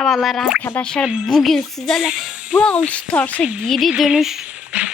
Merhabalar arkadaşlar. Bugün sizlerle Brawl Stars'a geri dönüş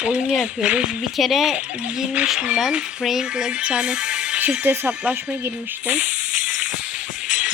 oyunu yapıyoruz. Bir kere girmiştim ben. Frank'le bir tane çift hesaplaşma girmiştim.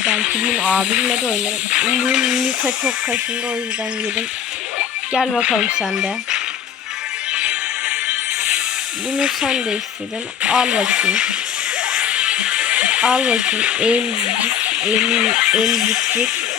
Belki bugün abimle de oynarım. Bugün Nita çok kaşındı o yüzden girdim. Gel bakalım sen de. Bunu sen de istedin. Al bakayım. Al bakayım. Emzik. Em, emziklik.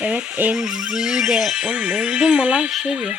Evet Emzi'yi de oğlum öldüm mü lan Shelly?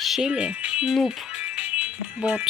Shelly. Noob. Bot.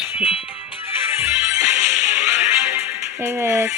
evet.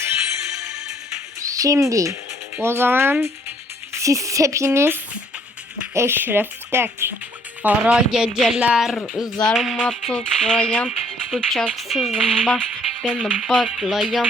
Şimdi o zaman siz hepiniz Eşref'tek Kara geceler üzerime titreyen Bıçaksızım bak beni baklayan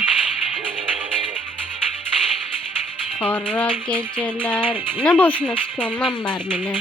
Kara geceler. Ne boşuna sıkıyorsun lan mermini?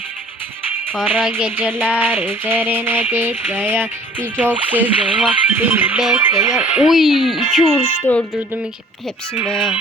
Kara geceler üzerine titreyen Birçok sözüm var. Beni bekleyen. Oy iki vuruşta öldürdüm hepsini ya.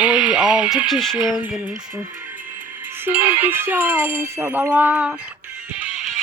Oy altı kişi öldürmüşüm. Şimdi kişi almış adama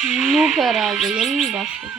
Noob herhalde yeni mi başladı?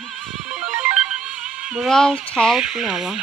Brawl Talk ne lan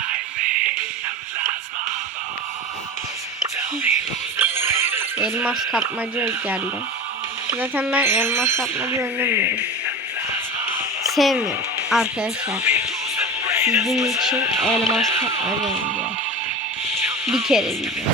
Elmas kapmaca geldi. Zaten ben elmas kapmaca oynamıyorum. Sevmiyorum arkadaşlar. Sizin için elmas kapmaca oynayacağım. Bir kere diyeceğim.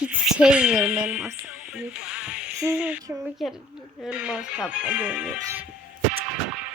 Hiç sevmiyorum elmas. Sizin için bir kere elmas kapmaca oynuyoruz.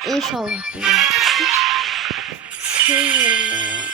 İnşallah diyeceğim. Sevmiyorum.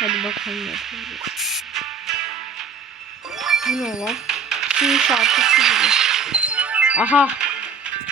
Hadi bakalım yapalım. Bu ne lan? Şimdi şarkısı gibi. Aha.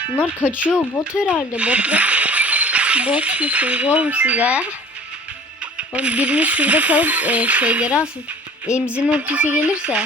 Bunlar kaçıyor. Bot herhalde. Bot Bot musunuz oğlum size? Oğlum birini şurada kalıp e, şeyleri alsın. Emzin ultisi gelirse.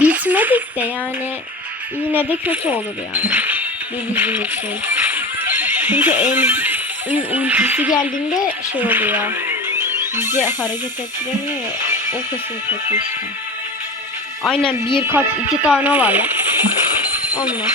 Bitmedik de yani. Yine de kötü olur yani. Bu bizim için. Çünkü Emzin ultisi geldiğinde şey oluyor. Bizi hareket ettiremiyor. O kısım kötü işte. Aynen bir kaç iki tane var ya. Allah.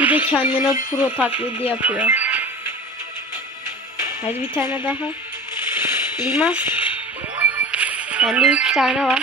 Bir de kendine pro taklidi yapıyor. Hadi bir tane daha. Bilmez. Bende üç tane var.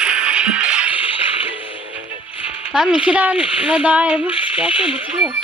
Tamam iki tane daha elmas gelse bitiriyoruz.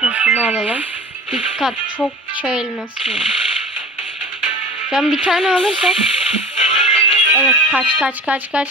Heh, alalım. Dikkat çok şey elması var. Şu an bir tane alırsak. Evet kaç kaç kaç kaç.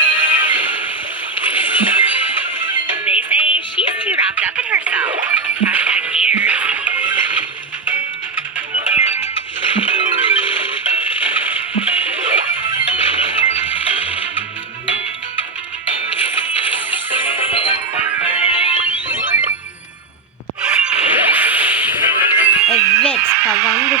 Kazandık.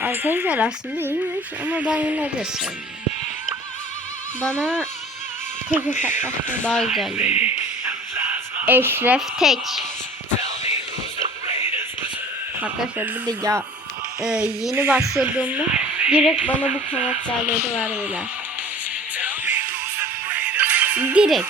Arkadaşlar aslında iyiymiş ama ben yine de sevmiyorum. Bana tek hesaplaşma daha güzel geliyor. Eşref tek. Arkadaşlar bir de ya e, yeni başladığımda direkt bana bu karakterleri verdiler. Direkt.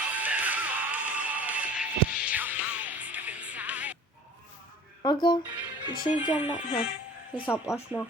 Aga bir şey diyeceğim ben. Heh, hesaplaşma.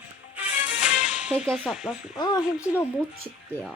Tek hesaplaşma. Aa hepsi de bot çıktı ya.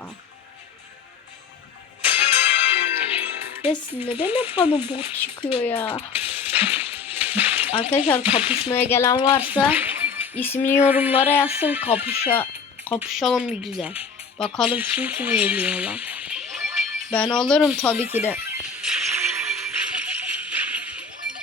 Ya neden hep bana bot çıkıyor ya? Arkadaşlar kapışmaya gelen varsa ismini yorumlara yazsın kapışa kapışalım bir güzel. Bakalım kim kimi yeniyor lan. Ben alırım tabii ki de.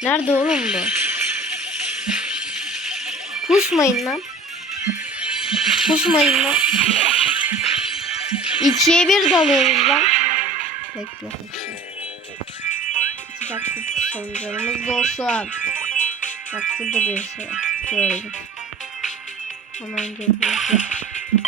Nerede oğlum bu? Pusmayın lan. Pusmayın lan. İkiye bir dalıyoruz lan. Bekle. İki dakika sonlarımız olsun. Bak burada bir şey. Gördüm. Hemen geliyorum.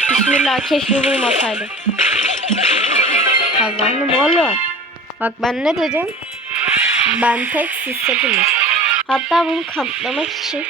Bismillah keşke vurmasaydım. Kazandım oğlum. Bak ben ne dedim? Ben tek siz. Hatta bunu kanıtlamak için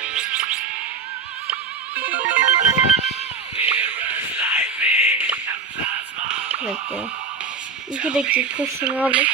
Bekle. İki dakika şunu alıp.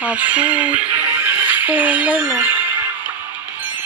Hafif. Koyunlar mı?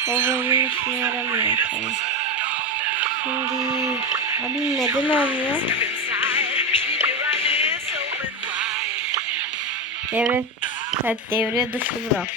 O benim işine yaramıyor. Tamam. Şimdi abi neden olmuyor? Devre evet, devre dışı bırak.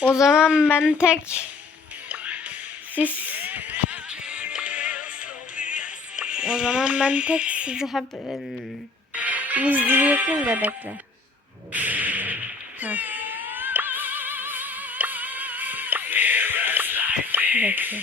O zaman ben tek siz o zaman ben tek sizi hep ım, izleyecektim de bekle. Ha. Bekle.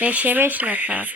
Beşe beş ne kadar?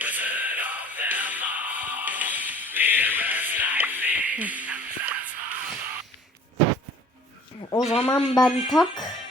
O zaman ben tak.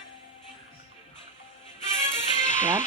Lan.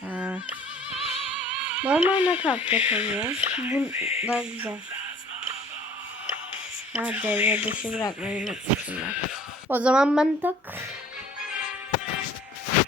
Ha. Normal nakavt yapılıyor. Bu daha güzel. Ha devre dışı bırakmayı unutmuşum ben. O zaman ben tak.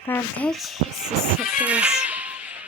Ben tek siz hepiniz.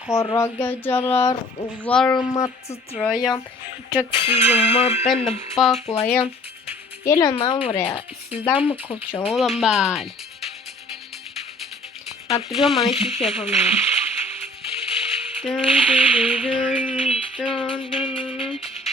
Kara geceler uzarıma titreyen Bıçaksızım var beni baklayan Gelin lan buraya Sizden mi korkacağım oğlum ben Bak duruyorum ama hiçbir şey yapamıyorum.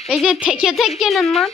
Bekle teke tek gelin lan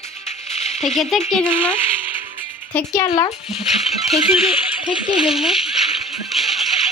Teke tek gelin lan Tek gel lan Tek, tek gelin lan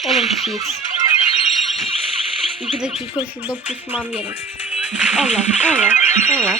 Oğlum shit İki dakika şurada pusmam gerek. Allah Allah Allah.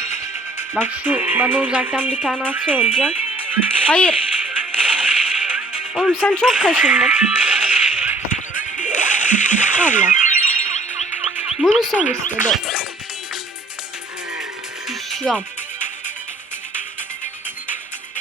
Bak şu bana uzaktan bir tane atsa olacak. Hayır. Oğlum sen çok kaşındın. Allah. Bunu sen istedin. Pusacağım.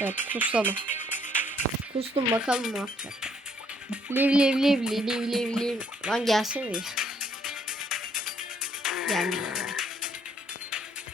Evet pusalım. Pustum bakalım ne yapacak. Liv liv liv liv liv liv liv. Lan gelsene bir. Gelmiyor.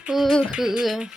Hı hı.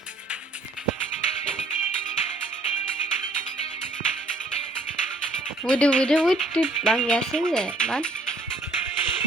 Vıdı vıdı vıdı. Lan gelsene lan.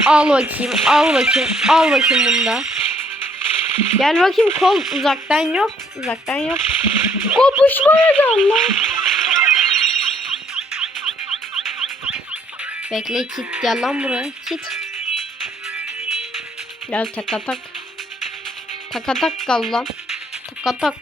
Al bakayım, al bakayım, al bakayım bunda. Gel bakayım kol uzaktan yok, uzaktan yok. Kopuşmaya gel lan. Bekle kit gel lan buraya kit. Gel tak tak. Tak tak kal lan. Tak tak.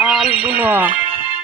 Al bunu.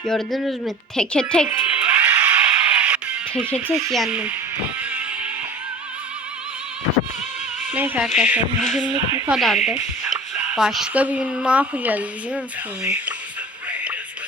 Gördünüz mü? Teke tek. Teke tek yendim. Neyse arkadaşlar bugünlük bu kadardı. Başka bir gün ne yapacağız biliyor musunuz?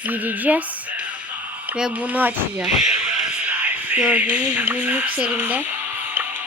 Gideceğiz ve bunu açacağız. Gördüğünüz günlük serimde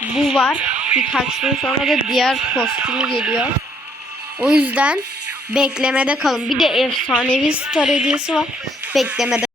bu var. Birkaç gün sonra da diğer kostümü geliyor. O yüzden beklemede kalın. Bir de efsanevi star hediyesi var. Beklemede